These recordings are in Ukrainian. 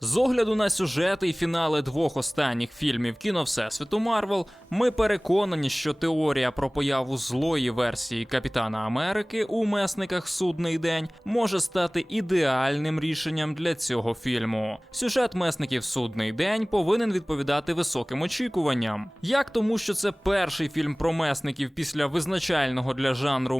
З огляду на сюжети і фінали двох останніх фільмів кіно Всесвіту Марвел, ми переконані, що теорія про появу злої версії Капітана Америки у месниках Судний день може стати ідеальним рішенням для цього фільму. Сюжет месників Судний день повинен відповідати високим очікуванням. Як тому, що це перший фільм про месників після визначального для жанру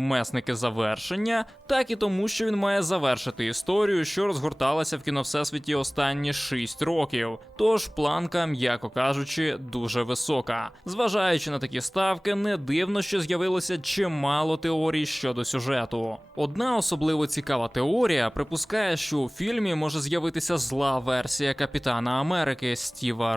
месники завершення, так і тому, що він має завершити історію, що розгорталася в кіно Всесвіті останні 6 років. Тож планка, м'яко кажучи, дуже висока. Зважаючи на такі ставки, не дивно, що з'явилося чимало теорій щодо сюжету. Одна особливо цікава теорія припускає, що у фільмі може з'явитися зла версія Капітана Америки Стіва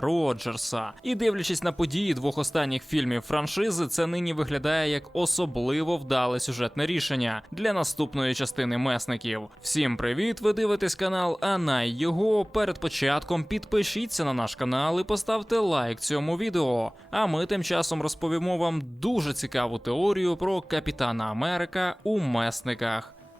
Роджерса. І дивлячись на події двох останніх фільмів франшизи, це нині виглядає як особливо вдале сюжетне рішення для наступної частини месників. Всім привіт! Ви дивитесь канал, а на його перед початком підпишіться на наш канал і поставте лайк цьому відео. А ми тим часом розповімо вам дуже цікаву теорію про Капітана Америка у месниках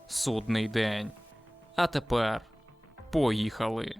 Судний день. А тепер поїхали.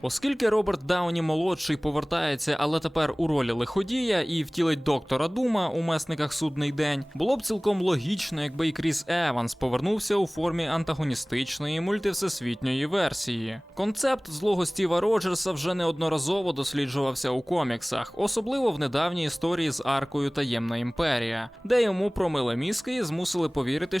Оскільки Роберт Дауні молодший повертається, але тепер у ролі лиходія і втілить доктора Дума у месниках судний день, було б цілком логічно, якби і Кріс Еванс повернувся у формі антагоністичної мультивсесвітньої версії. Концепт злого Стіва Роджерса вже неодноразово досліджувався у коміксах, особливо в недавній історії з аркою Таємна імперія, де йому промили мізки і змусили повірити,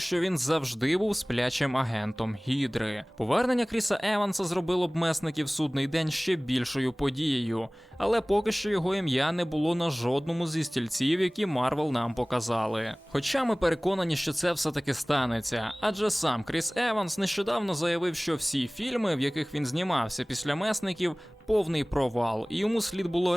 що він завжди був сплячим агентом Гідри. Повернення Кріса Еванса зробило б месників судний день ще більшою подією, але поки що його ім'я не було на жодному зі стільців, які Марвел нам показали. Хоча ми переконані, що це все таки станеться, адже сам Кріс Еванс нещодавно заявив, що всі фільми, в яких він знімався після месників, повний провал, і йому слід було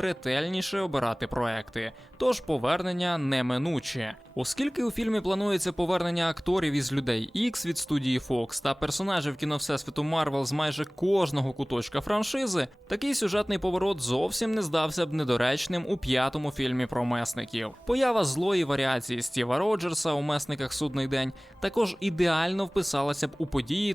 ретельніше обирати проекти. Тож повернення неминуче. Оскільки у фільмі планується повернення акторів із людей X від студії Fox та персонажів кіно Всесвіту Марвел з майже кожного куточка франшизи, такий сюжетний поворот зовсім не здався б недоречним у п'ятому фільмі про месників. Поява злої варіації Стіва Роджерса у месниках Судний день також ідеально вписалася б у події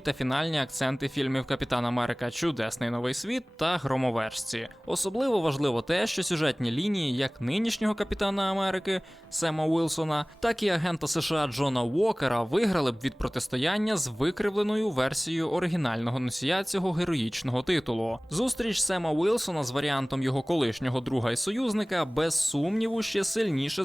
та фінальні акценти фільмів Капітан Америка Чудесний новий світ та Громовержці. Особливо важливо те, що сюжетні лінії як нинішнього Капітана Америки Сема Уілсона, так і агента США Джона Уокера виграли б від протистояння з викривленою версією оригінального носія цього героїчного титулу. Зустріч Сема Уілсона з варіантом його колишнього друга і союзника без сумніву ще сильніше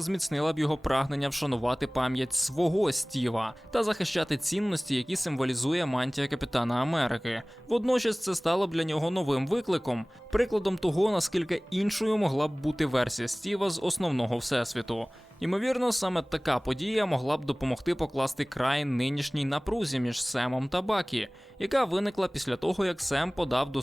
зміцнила б його прагнення вшанувати пам'ять свого Стіва та захищати цінності, які символізує мантія Капітана Америки. Водночас це стало б для нього новим викликом, прикладом того, наскільки іншою могла б бути версія Стіва з основного всесвіту. Ймовірно, саме така подія могла б допомогти покласти край нинішній напрузі між Семом та Бакі, яка виникла після того, як Сем подав до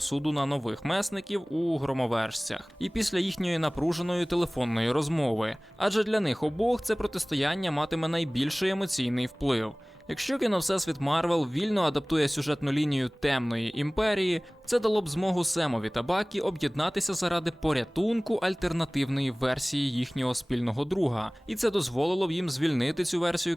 суду на нових месників у громоверсцях, і після їхньої напруженої телефонної розмови. Адже для них обох це протистояння матиме найбільший емоційний вплив. Якщо кіно Всесвіт Марвел вільно адаптує сюжетну лінію темної імперії, це дало б змогу Семові та Бакі об'єднатися заради порятунку альтернативної версії їхнього спільного друга, і це дозволило б їм звільнити цю версію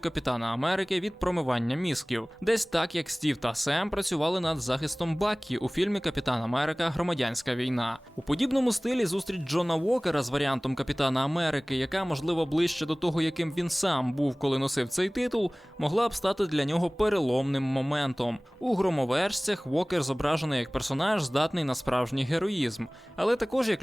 Капітана Америки від промивання мізків, десь так як Стів та Сем працювали над захистом Бакі у фільмі Капітан Америка Громадянська війна. У подібному стилі зустріч Джона Уокера з варіантом Капітана Америки, яка можливо ближче до того, яким він сам був, коли носив цей титул, могла б стати для нього переломним моментом. У громоверсцях Уокер зображений як персонаж, здатний на справжній героїзм, але також як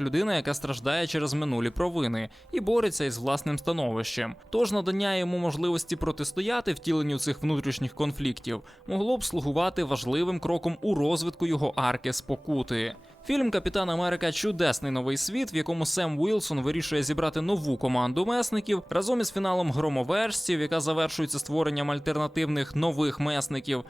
людина, яка страждає через минулі провини і бореться із власним становищем. Тож надання йому можливості протистояти втіленню цих внутрішніх конфліктів могло б слугувати важливим кроком у розвитку його арки спокути. Фільм Капітан Америка Чудесний новий світ, в якому Сем Уілсон вирішує зібрати нову команду месників разом із фіналом громоверсців, яка завершується створенням альтернативних нових месників,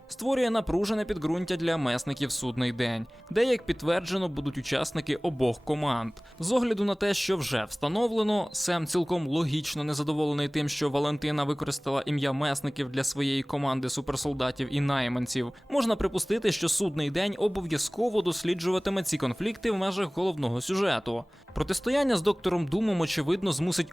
створює напружене підґрунтя для месників судний день, де як підтверджено будуть учасники обох команд. З огляду на те, що вже встановлено, Сем цілком логічно незадоволений тим, що Валентина використала ім'я месників для своєї команди суперсолдатів і найманців. Можна припустити, що судний день обов'язково досліджуватиме ці конфлікти в межах головного сюжету. Протистояння з доктором Думом, очевидно, змусить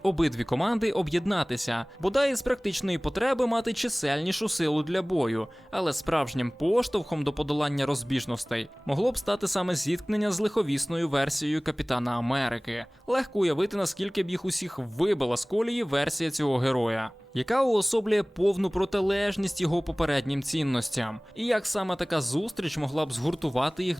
обидві команди об'єднатися, бодай з практичної потреби мати чисельнішу силу для бою, але справжнім поштовхом до подолання розбіжностей могло б стати саме зіткнення з лиховісною версією Капітана Америки. Легко уявити, наскільки б їх усіх вибила з колії версія цього героя. Яка уособлює повну протилежність його попереднім цінностям, і як саме така зустріч могла б згуртувати їх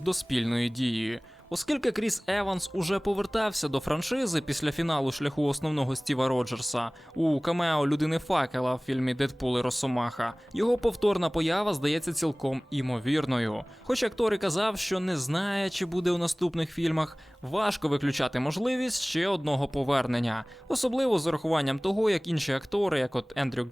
до спільної дії? Оскільки Кріс Еванс уже повертався до франшизи після фіналу шляху основного Стіва Роджерса у камео людини факела в фільмі Дедпул і Росомаха, його повторна поява здається цілком імовірною. Хоч актор і казав, що не знає, чи буде у наступних фільмах, важко виключати можливість ще одного повернення, особливо з урахуванням того, як інші актори, як от Ендрю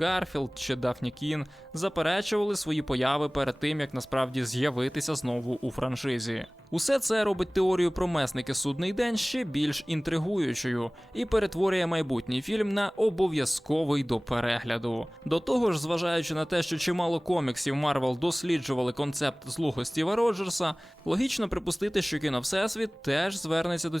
Гарфілд чи Дафні Кін, заперечували свої появи перед тим, як насправді з'явитися знову у франшизі. Усе це робить теорію про месники судний день ще більш інтригуючою і перетворює майбутній фільм на обов'язковий до перегляду. До того ж, зважаючи на те, що чимало коміксів Марвел досліджували концепт злого Стіва Роджерса, логічно припустити, що кіно Всесвіт теж звернеться до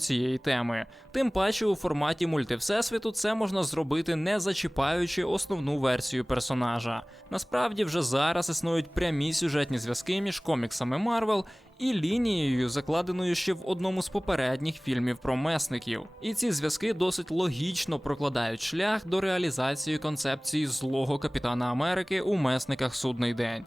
цієї теми. Тим паче у форматі мультивсесвіту це можна зробити не зачіпаючи основну версію персонажа. Насправді вже зараз існують прямі сюжетні зв'язки між коміксами Марвел і лінією, закладеною ще в одному з попередніх фільмів про месників. І ці зв'язки досить логічно прокладають шлях до реалізації концепції злого капітана Америки у месниках судний день.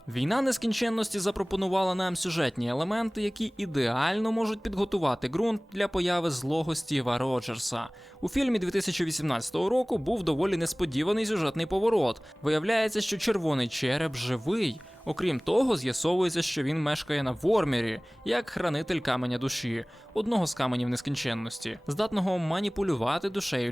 Війна нескінченності запропонувала нам сюжетні елементи, які ідеально можуть підготувати ґрунт для появи злого Стіва Роджерса. У фільмі 2018 року був доволі несподіваний сюжетний поворот. Виявляється, що червоний череп живий. Окрім того, з'ясовується, що він мешкає на Вормірі, як хранитель каменя душі, одного з каменів нескінченності, здатного маніпулювати душею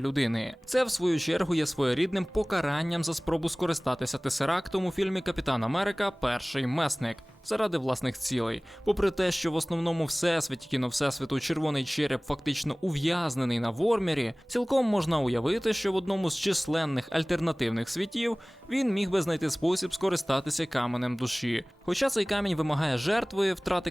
людини. Це, в свою чергу, є своєрідним покаранням за спробу скористатися тесерактом у фільмі Капітан Америка Перший месник заради власних цілей. Попри те, що в основному всесвіті кіно всесвіту червоний череп фактично ув'язнений на Вормері, цілком можна уявити, що в одному з численних альтернативних світів він міг би знайти спосіб скористатися каменем душі. Хоча цей камінь вимагає жертви втрати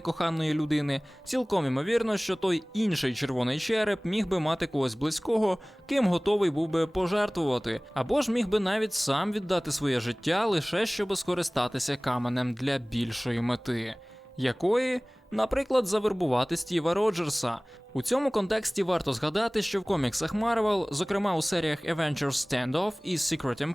коханої людини, цілком імовірно, що той інший червоний череп міг би мати когось близького, ким готовий був би пожертвувати, або ж міг би навіть сам віддати своє життя лише щоб скористатися каменем для більшої мети, якої, наприклад, завербувати Стіва Роджерса. У цьому контексті варто згадати, що в коміксах Марвел, зокрема у серіях Avengers Standoff і Secret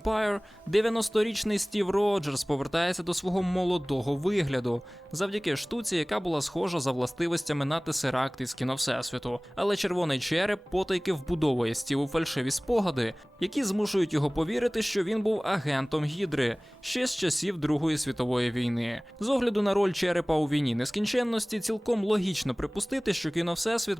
Empire, 90-річний Стів Роджерс повертається до свого молодого вигляду завдяки штуці, яка була схожа за властивостями на тесеракт із кіно Всесвіту. Але червоний череп потайки вбудовує Стіву фальшиві спогади, які змушують його повірити, що він був агентом Гідри ще з часів Другої світової війни. З огляду на роль черепа у війні нескінченності, цілком логічно припустити, що кіно Всесвіт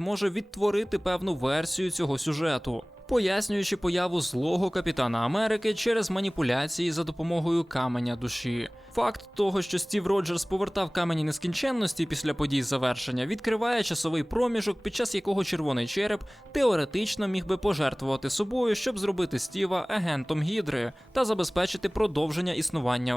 може відтворити певну версію цього сюжету. Пояснюючи появу злого капітана Америки через маніпуляції за допомогою каменя душі. Факт того, що Стів Роджерс повертав камені нескінченності після подій завершення, відкриває часовий проміжок, під час якого червоний череп теоретично міг би пожертвувати собою, щоб зробити Стіва агентом Гідри та забезпечити продовження існування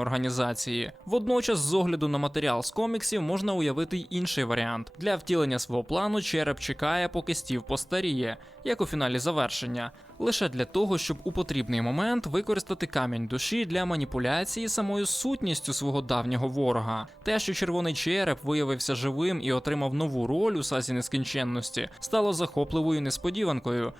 організації. Водночас, з огляду на матеріал з коміксів, можна уявити й інший варіант. Для втілення свого плану череп чекає, поки Стів постаріє, як у фіналі завершення. Лише для того, щоб у потрібний момент використати камінь душі для маніпуляції самою сутністю свого давнього ворога. Те, що червоний череп виявився живим і отримав нову роль у сазі нескінченності, стало захопливою несподіванкою,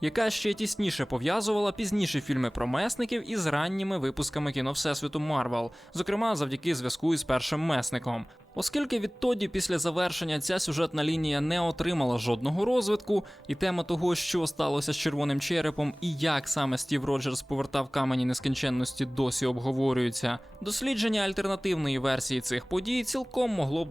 яка ще тісніше пов'язувала пізніші фільми про месників із ранніми випусками кіно Всесвіту Марвел, зокрема завдяки зв'язку із першим месником. Оскільки відтоді, після завершення, ця сюжетна лінія не отримала жодного розвитку, і тема того, що сталося з червоним черепом і як саме Стів Роджерс повертав камені нескінченності, досі обговорюється. Дослідження альтернативної версії цих подій цілком могло б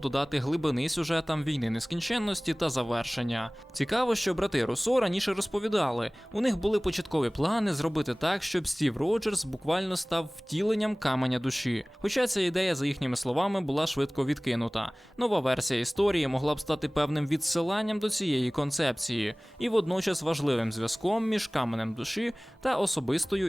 додати глибини сюжетам війни нескінченності та завершення. Цікаво, що брати Руссо раніше розповідали, у них були початкові плани зробити так, щоб Стів Роджерс буквально став втіленням каменя душі. Хоча ця ідея, за їхніми словами, була швидко відкинута відкинута. Нова версія історії могла б стати певним відсиланням до цієї концепції і водночас важливим зв'язком між каменем душі та особистою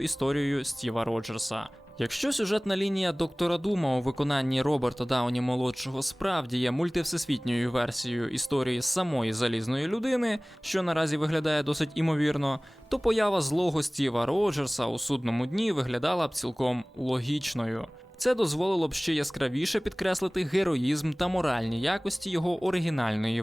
історією Стіва Роджерса. Якщо сюжетна лінія доктора Дума у виконанні Роберта Дауні молодшого справді є мультивсесвітньою версією історії самої залізної людини, що наразі виглядає досить імовірно, то поява злого Стіва Роджерса у судному дні виглядала б цілком логічною. Це дозволило б ще яскравіше підкреслити героїзм та моральні якості його оригінальної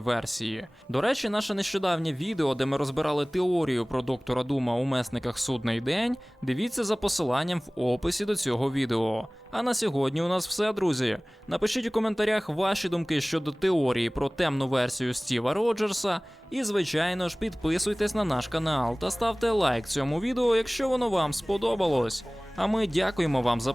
версії. До речі, наше нещодавнє відео, де ми розбирали теорію про доктора Дума у месниках Судний день, дивіться за посиланням в описі до цього відео. А на сьогодні у нас все, друзі. Напишіть у коментарях ваші думки щодо теорії про темну версію Стіва Роджерса. І, звичайно ж, підписуйтесь на наш канал та ставте лайк цьому відео, якщо воно вам сподобалось. А ми дякуємо вам за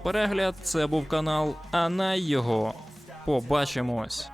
перегляд. Це був канал Анай його. Побачимось.